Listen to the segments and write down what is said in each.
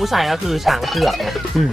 ผู้ชายก็คือช้างเผือกไง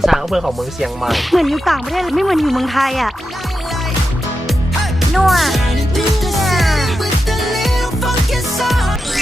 ช้างเผือกของเมืองเชียงใหม่ เหมือนอยู่ต่างประเทศเลยไม่เหมือนอยู่เมืองไทยอะ นัว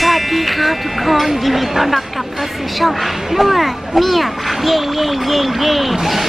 สวัสดีครับทุกคนยินดีต้อนรับกลับเข้าสู่ช่องนัวเนี่ยเย่เย่เย่เย่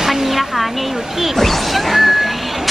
วันนี้นะคะเนี่ยอยู่ที่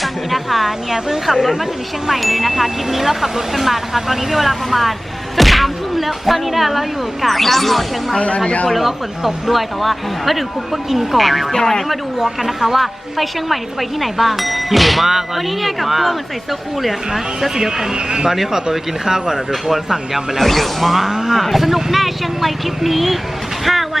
ตอนนี้นะคะเนี่ยเพิ่งขับรถมาถึงเชียงใหม่เลยนะคะทริปนี้เราขับรถกันมานะคะ ตอนนี้เป็นเวลาประมาณจะสามทุ่ม แล้วตอนนี้นะเราอยู่กาดหน้ามอเชียงใหม่นะคะทุกคนแล้วก็ฝนตกด้วยแต่ว่ามาถึงปุ๊บก็กินก่อนเดี๋ยววันนี้มาดูวอล์กกันนะคะว่าไปเชียงใหม่เนี่ยจะไปที่ไหนบ้างหิวมากตอนวันนี้นี้เนี่ยกับตัวเหมือนใส่เสื้อคู่เลยอะนะเสื้อสีเดียวกันตอนนี้ขอตัวไปกินข้าวก่อนนะทุกคนสั่งยำไปแล้วเยอะมากสนุกแน่เชียงใหม่ทริปนี้ 5 วั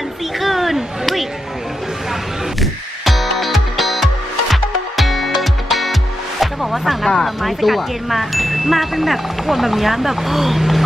น4คืนอุ้ย จะบอกว่าสั่งน้ำผลไม้สกัดเย็นมา มาเป็นแบบขวดแบบเนี้ยแบบ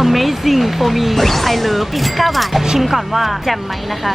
amazing for me I love 19บาทชิมก่อนว่าแจ่มไหมนะคะ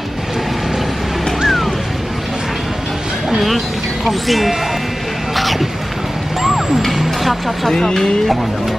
อืมของจริงอืมชอบชอบชอบชอบ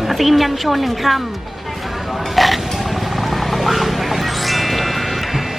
เอาจะกินยำโชนหนึ่งคำ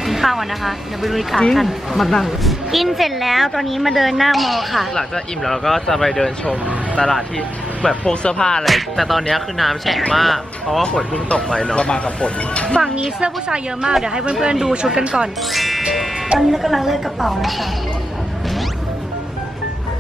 กินข้าวกันนะคะเดี๋ยวไปลุยกันกันมันนั่งกินเสร็จแล้วตอนนี้มาเดินหน้ามอค่ะ หลังจากอิ่มแล้วเราก็จะไปเดินชม ตลาดที่แบบพวกเสื้อผ้าอะไร แต่ตอนนี้คือน้ำแฉะมาก เพราะว่าฝนเพิ่งตกไปเนาะมากับฝนฝั่งนี้เสื้อผู้ชายเยอะมาก เดี๋ยวให้เพื่อนๆดูชุดกันก่อน ตอนนี้เรากำลังเลือกกระเป๋านะคะ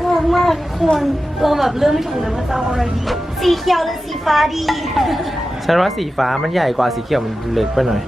น่ารักมากทุกคนเราแบบเลือกไม่ถูกเลยว่าจะเอาอะไรดี สีเขียวหรือสีฟ้าดี ฉันว่าสีฟ้ามันใหญ่กว่าสีเขียวมันเล็กไปหน่อย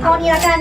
เอาอันนี้ละกัน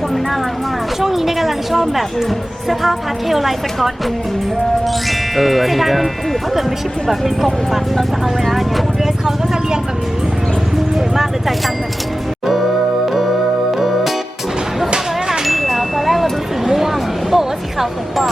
คนมันน่ารักมาก ช่วงนี้เนี่ยกำลังชอบแบบเสื้อผ้าพาสเทลลายสกอตเอออันเสียนี้ดายก็มันผูกถ้าเกิดไม่ใช่ผูกแบบเป็นกบอะเราจะเอาไว้นะเนี่ยผูกเดรสเขาก็จะเรียงแบบนี้สวยมากเลยจ่ายตังค์แบบนี้ทุกคนเราได้ร้านนี้อีกแล้วตอนแรกเราดูสีม่วงบอกว่าสีขาวสวยกว่า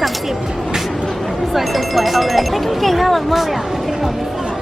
230สวยสวยๆเอาเลยให้กางเกงน่ารักมากเลยอะกางเกงของเมสซี่อะ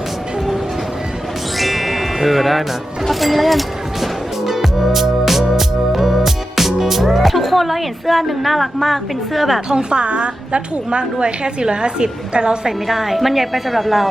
เออได้นะ เอาตัวนี้แล้วกันทุก คนเราเห็นเสื้อหนึ่งน่ารักมาก เป็นเสื้อแบบทองฟ้าและถูกมากด้วยแค่ 450 แต่เราใส่ไม่ได้ มันใหญ่ไปสำหรับเรา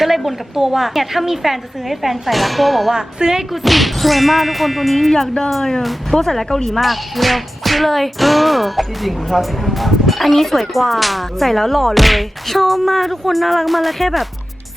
ก็เลยบ่นกับตัวว่าเนี่ยถ้ามีแฟนจะซื้อให้แฟนใส่ละตัวบอกว่า ซื้อให้กูสิสวยมากทุกคนตัวนี้อยากได้อะตัวใส่แล้วเกาหลีมากเร็วซื้อเลยเออที่จริงคุณชอบสีอันนี้สวยกว่าใส่แล้วหล่อเลย ชอบมากทุกคนน่ารักมากแล้วแค่แบบ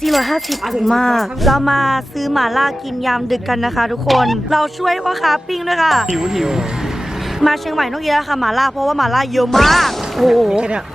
450ถูกมาก เรามาซื้อหมาล่ากินยามดึกกันนะคะ ทุกคน เราช่วยพ่อค้าปิ้งด้วยค่ะหิวหิว มาเชียงใหม่ต้องกินแล้วค่ะหม่าล่าเพราะว่าหม่าล่าเยอะมาก โอ้โหแค่เนี้ย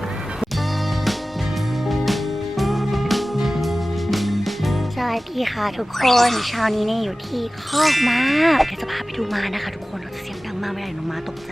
สวัสดีค่ะทุกคนเช้านี้เนี่ยอยู่ที่คอกม้าเดี๋ยวจะพาไปดูม้านะคะ ทุกคนเราจะเสียงดังมากไม่ได้น้องม้าตกใจ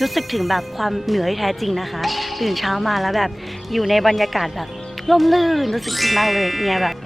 รู้สึกถึงแบบความเหนื่อยที่แท้จริงนะคะ ตื่นเช้ามาแล้วแบบอยู่ในบรรยากาศแบบร่มรื่นรู้สึกดีมากเลยเนี่ยแบบ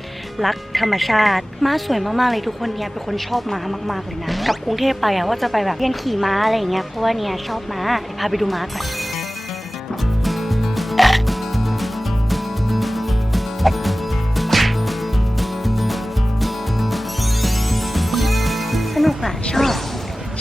รักธรรมชาติ ม้าสวยมากๆเลยทุกคนเนี่ยเป็นคนชอบม้ามากๆเลยนะกับกรุงเทพไปอะว่าจะไปแบบเรียนขี่ม้าอะไรอย่างเงี้ยเพราะว่าเนี่ยชอบม้าเดี๋ยวพาไปดูม้าก่อน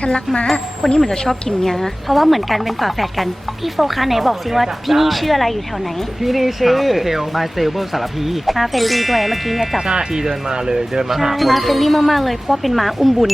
ฉันรักม้า คนนี้เหมือนจะชอบกินเนื้อเพราะว่าเหมือนกันเป็นฝาแฝดกัน พี่โฟคะไหนบอกสิว่าที่นี่ชื่ออะไรอยู่แถวไหน ที่นี่ชื่อเทล My Stable สารพีม้าเฟรนลี่ด้วยเมื่อกี้เนี่ยจับใช่ทีเดินมาเลยเดินมาใช่หาคนม้าเฟรนลี่มากๆเลยเพราะว่าเป็นม้าอุ้มบุญ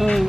อืม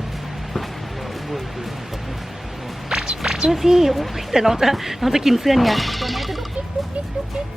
ดูสิอุ๊ยแต่น้องจะน้องจะกินเสื้อเนี่ยตัวนี้จะดุ๊กดิ๊กดุ๊กดิ๊กดุ๊กดิ๊ก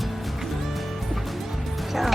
ชอบ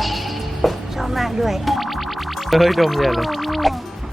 ชอบมากด้วยเฮ้ยดมเยอะเลย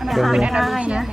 อันนั้นได้นะ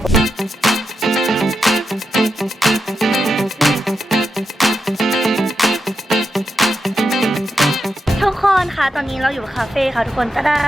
ทุกคนคะตอนนี้เราอยู่คาเฟ่ค่ะทุกคนตะดา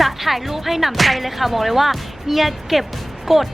จะถ่ายรูปให้หนำใจเลยค่ะบอกเลยว่าเนี่ยเก็บกด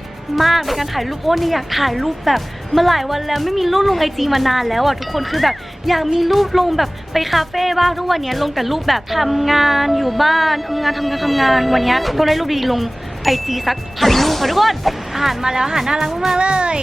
มากในการถ่ายรูปเพราะเนี่ยอยากถ่ายรูปแบบมาหลายวันแล้วไม่มีรูปลงไอจีมานานแล้วอะทุกคนคือแบบอยากมีรูปลงแบบไปคาเฟ่บ้างทุกวันนี้ลงแต่รูปแบบทำงานอยู่บ้านทำงานทำงานทำงานวันนี้ยต้องได้รูปดีลง ไอจีสักพันรูปค่ะทุกคนอาหารมาแล้วอาหารน่ารักมากๆเลย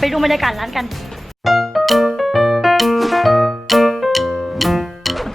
ไปดูบรรยากาศร้านกัน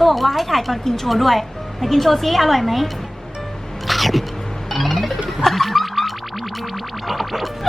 ตัวบอกว่าให้ถ่ายตอนกินโชว์ด้วยแต่กินโชว์ซิอร่อยไหม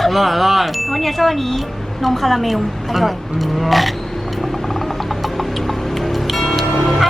อร่อยอร่อยวันนี้ชอบอันนี้นมคาราเมลอร่อยอืม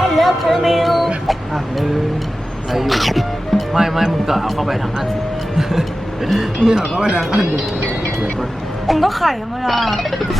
I love caramel อะหนึ่งอะไรอยู่ ไม่ไม่มึงต่อเอาเข้าไปทั้งอัน นี่เหรอก็ไปทางอันนี้เดี๋ยวก่อนมันก็ไข่ธรรมดา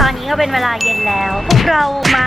ตอนนี้ก็เป็นเวลาเย็นแล้ว พวกเรามา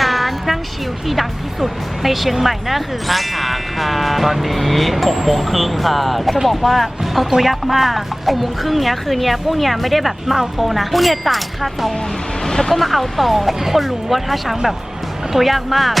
ร้านนั่งชิลที่ดังที่สุดในเชียงใหม่นั่นก็คือท่าช้างค่ะ ตอนนี้6โมงครึ่งค่ะ จะบอกว่าเอาตัวยากมากหกโมงครึ่งเนี้ยคือเนี้ยพวกเนี้ยไม่ได้แบบมาเอาโตวนะ พวกเนี้ยจ่ายค่าจองแล้วก็มาเอาต่อทุกคนรู้ว่าท่าช้างแบบเอาตัวยากมาก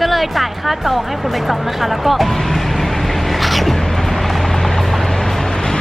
ก็เลยจ่ายค่าจองให้คนไปจองนะคะ แล้วก็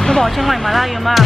จะบอกเชียงใหม่มาล่าเยอะมาก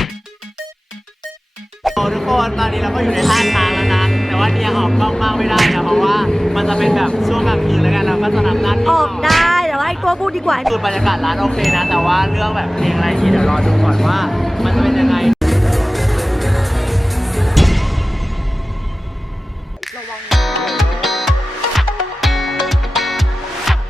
โอ้ทุกคนตอนนี้เราก็อยู่ในท่าช้างแล้วนะ แต่ว่าเนี่ยออกกล้องมากไม่ได้นะเพราะว่ามันจะเป็นแบบช่วงกลางคืนแล้วกันเราก็จะทำหน้าที่ออกได้แต่ว่าให้ตัวพูดดีกว่าคือบรรยากาศร้านโอเคนะ แต่ว่าเรื่องแบบเพลงอะไรที่เดี๋ยวรอดูก่อนว่า มันจะเป็นยังไง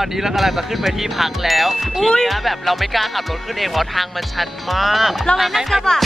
อกว่าตอนนี้เรากำลังจะขึ้นไปที่พักแล้วอุ๊ทียเนี้ยแบบเราไม่กล้าขับรถขึ้นเองเพราะทางมันชันมากเราเลยนั่งกระบะ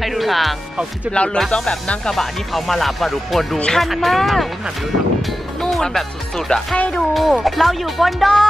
ให้ดูทางเขาคิดจะ เราเลยต้องแบบนั่งกระบะที่เขามารับอะทุกคนดูชันมาก หันไปดูทางนู้นหันไปดูทางนู้นนู่นมันแบบสุดๆอะให้ดู เราอยู่บนดอ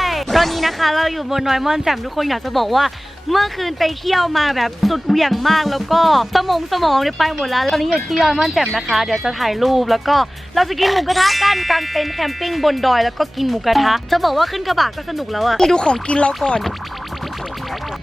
ย ตอนนี้นะคะเราอยู่บนดอยม่อนแจ่มทุกคนอยากจะบอกว่า เมื่อคืนไปเที่ยวมาแบบสุดเหวี่ยงมากแล้วก็สมองสมองเนี่ยไปหมดแล้ว ตอนนี้อยู่ที่ดอยม่อนแจ่มนะคะ เดี๋ยวจะถ่ายรูปแล้วก็เราจะกินหมูกระทะกันกางเต็นท์แคมปิ้งบนดอยแล้วก็กินหมูกระทะ จะบอกว่าขึ้นกระบะก็สนุกแล้วอะนี่ดูของกินเราก่อน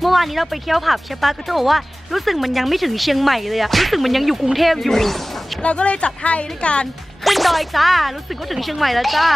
เมื่อวานนี้เราไปเที่ยวผับใช่ปะก็จะบอกว่ารู้สึกมันยังไม่ถึงเชียงใหม่เลยอะรู้สึกมันยังอยู่กรุงเทพอยู่ เราก็เลยจัดให้ด้วยการขึ้นดอยจ้า รู้สึกว่าถึงเชียงใหม่แล้วจ้า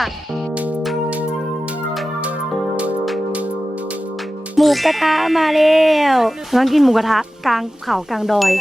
มูกระทะมาแล้วนั่งกินหมูกระทะกลางเขากลางดอย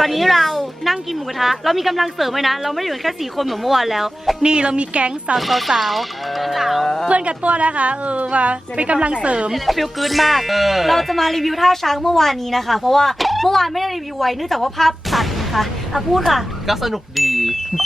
ตอนนี้เรานั่งกินหมูกระทะ เรามีกำลังเสริมไหมนะ เราไม่ได้อยู่กันแค่สี่คนเหมือนเมื่อวานแล้ว นี่เรามีแก๊งสาวสาวๆเพื่อนกับตัวนะคะ เออมาเป็นกำลังเสริมฟิลกูดมากเออเราจะมารีวิวท่าช้างเมื่อวานนี้นะคะ เพราะว่าเมื่อวานไม่ได้รีวิวไว้เนื่องจากว่าภาพตัดนะคะอะพูดค่ะ ก็สนุกดี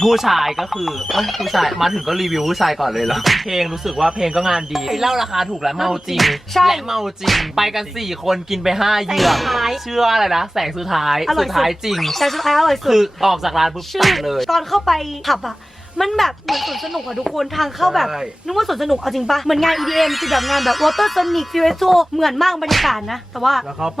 ผู้ชายก็คือเอ้ยผู้ชายมาถึงก็รีวิวผู้ชายก่อนเลยเหรอเพลงรู้สึกว่าเพลงก็งานดีเล่าราคาถูกและเมาจริงใช่และเมาจริง ไปกัน 4 คนกินไป5เหยือกแสงสุดท้ายเชื่ออะไรนะแสงสุดท้ายอร่อยสุดสุดท้ายจริง แต่สุดท้ายอร่อยสุคือดออกจากร้านปุ๊บชื่อตัดเลย ตอนเข้าไปผับอะ มันแบบเหมือนสวนสนุกอะทุกคนทางเข้าแบบใช่ นึกว่าสวนสนุกเอาจริงปะเหมือนงาน EDM คือแบบงานแบบ Water Sonic f u e s o เหมือนมากบรรยากาศนะ แต่ว่าแล้วเข้าไป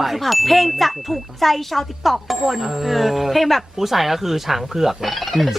มันคือผับเพลงจะถูกใจชาวติ๊กต็อกทุกคนเออ เออเพลงแบบผู้ชายก็คือช้างเผือกไง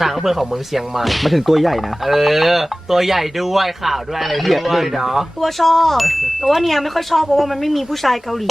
ช้างเผือกของเมืองเชียงใหม่ มาถึงตัวใหญ่นะ เออ ตัวใหญ่ด้วยข่าวด้วยอะไรเหยีด้ยดวเลยย เนาะ ตัวชอบ แต่ว่าเนี่ยไม่ค่อยชอบเพราะว่ามันไม่มีผู้ชายเกาหลี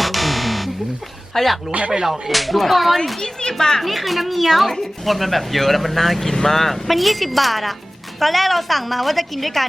ถ้าอยากรู้ให้ไปลองเองทุกคน20บาทนี่คือน้ำเงี้ยว คนมันแบบเยอะแล้วมันน่ากินมาก มัน 20 บาทอะตอนแรกเราสั่งมาว่าจะกินด้วยกัน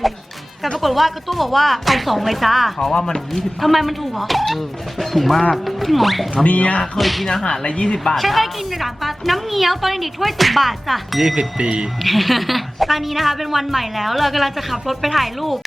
แต่ปรากฏว่ากระตู้บอกว่าเอาสองเลยจ้าเพราะว่ามัน 20ทำไมมันถูกเหรอถูกมากจริงเหรอเนี่ยเคยกินอาหารละ20 บาทฉันเคยกินในร้านปลาน้ำเงี้ยวตอนเด็กๆถ้วยสิบบาทจ้ะ 20 ปี ตอนนี้นะคะเป็นวันใหม่แล้ว เรากำลังจะขับรถไปถ่ายรูป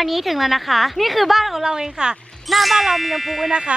อนนี้ถึงแล้วนะคะ นี่คือบ้านของเราเองค่ะ หน้าบ้านเรามีลำพูด้วยนะคะ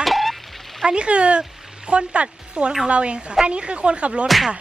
อันนี้คือคนตัดสวนของเราเองค่ะ อันนี้คือคนขับรถค่ะ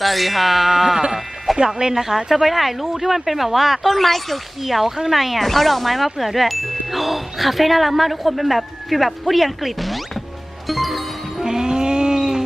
สวัสดีค่ะ หยอกเล่นนะคะ จะไปถ่ายรูปที่มันเป็นแบบว่าต้นไม้เขียวๆข้างในอะ เอาดอกไม้มาเผื่อด้วยโอ้คาเฟ่น่ารักมากทุกคนเป็นแบบฟีลแบบผู้ดีอังกฤษเอ๊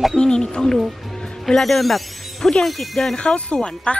ะนี่นี่นี่ต้องดู เวลาเดินแบบผู้ดีอังกฤษเดินเข้าสวนปะ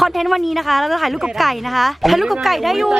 คอนเทนต์วันนี้นะคะ เราจะถ่ายรูปกับไก่นะคะถ่ายรูปกับไก่ได้อยู่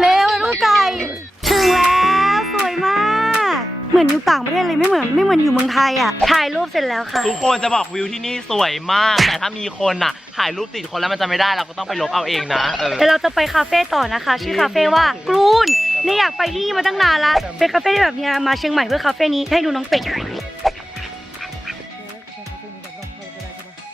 เร็วถ่ายรูปไก่ถึงแล้วสวยมาก เหมือนอยู่ต่างประเทศเลยไม่เหมือนไม่เหมือนอยู่เมืองไทยอะถ่ายรูปเสร็จแล้วค่ะ ทุกคนจะบอกวิวที่นี่สวยมาก แต่ถ้ามีคนอะ ถ่ายรูปติดคนแล้วมันจะไม่ได้เราก็ต้องไปลบเอาเองนะเออเดี๋ยวเราจะไปคาเฟ่ต่อนะคะ ชื่อคาเฟ่ว่ากรูนเนี่ยอยากไปที่นี่มาตั้งนานละเป็นคาเฟ่ที่แบบเนี้ยมาเชียงใหม่เพื่อคาเฟ่นี้ให้ดูน้องเป็ด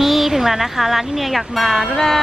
นี่ถึงแล้วนะคะ ร้านที่เนี่ยอยากมาด้วยนะ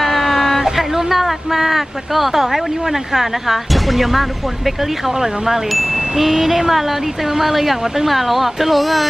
ถ่ายรูปน่ารักมาก แล้วก็ต่อให้วันนี้วันอังคารนะคะแต่คนเยอะมากทุกคนเบเกอรี่เขาอร่อยมากๆเลย นี่ได้มาแล้วดีใจมากๆเลยอยากมาตั้งนานแล้วอะจะร้องไห้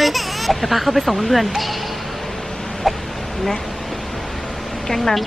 เดี๋ยวพาเข้าไปสองเพื่อนเห็นไหมแก๊งนั้น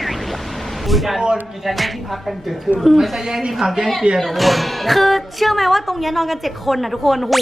คุยกันมีการแย่งที่พักกันเกิดขึ้นไม่ใช่แย่งที่พักแย่งเตียงทุกคนคือเชื่อไหมว่าตรงเนี้ยนอนกันเจ็ดคนนะทุกคนโอ้โห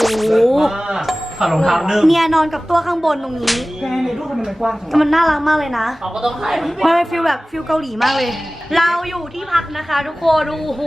ถอดรองเท้านึ่งเมียนอนกับตัวข้างบนตรงนี้แกในรูปทำไมมันกว้างจังแต่มันน่ารักมากเลยนะเขาก็ต้องขายมันเป็นฟิลแบบฟิลเกาหลีมากเลย เราอยู่ที่พักนะคะทุกคนโอ้โห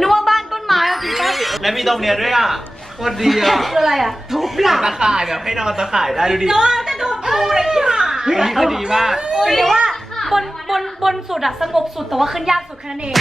นึกว่าบ้านต้นไม้เอาจริงปะและมีตรงเนี้ยด้วยอะโคตรดีอะคืออะไรอะทุบหลังตะข่ายแบบให้นอนตะข่ายได้ดูดินอนจะโดนปูเลยที่หาเฮ้ยนี่ก็ดีมากหรือว่า บนบนบนสุดอะสงบสุดแต่ว่าขึ้นยากสุดแค่นั้นเอง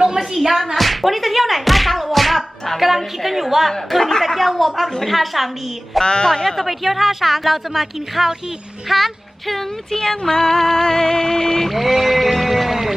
ลงมาฉี่ยากนะ วันนี้จะเที่ยวไหนท่าช้างหรือวอร์มอัพกำลังคิดกันอยู่ว่าคืนนี้จะเที่ยววอร์มอัพหรือว่าท่าช้างดีอ่าก่อนที่เราจะไปเที่ยวท่าช้างเราจะมากินข้าวที่ฮันถึงเจียงใหม่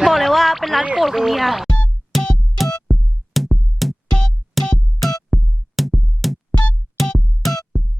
บอกเลยว่าเป็นร้านโปรดของเมีย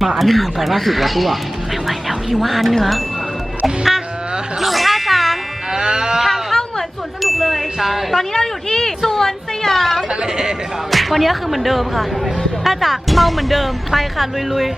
มาอันนี้มึงไปล่าสุดแล้วตัวไม่ไหวแล้วหิวอาหารเหนืออะอยู่ท่า ช่ตอนนี้เราอยู่ที่สวนสยาม ทะเลครับ วันนี้ก็คือเหมือนเดิมค่ะน่าจะเมาเหมือนเดิม ไปค่ะ ลุย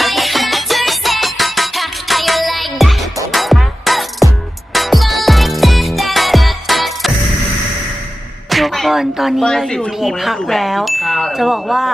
How นตอนนี้เราอยู่ที่พักแล้ว จะบอกว่า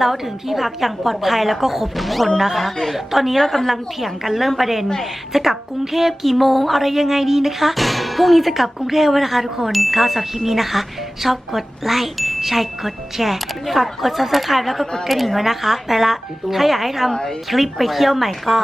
เราถึงที่พักอย่างปลอดภัยแล้วก็ครบทุกคนนะคะ ตอนนี้เรากำลังเถียงกันเริ่มประเด็น จะกลับกรุงเทพกี่โมงอะไรยังไงดีนะคะพรุ่งนี้จะกลับกรุงเทพแล้วนะคะ ทุกคนก็สำหรับคลิปนี้นะคะ ชอบกดไลค์ใช่กดแชร์ฝากกด subscribe แล้วก็กดกระดิ่งไว้นะคะ ไปละ ถ้าอยากให้ทำคลิปไปเที่ยวใหม่ก็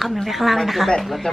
คอมเมนต์ไว้ข้างล่างเลยนะคะ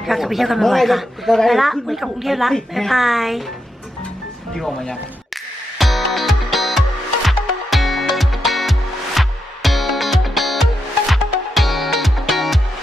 เราจะไปเที่ยวกันบ่อยๆค่ะ ไปละไปกับกรุงเทพละบ๊ายบายที่ออกมายัง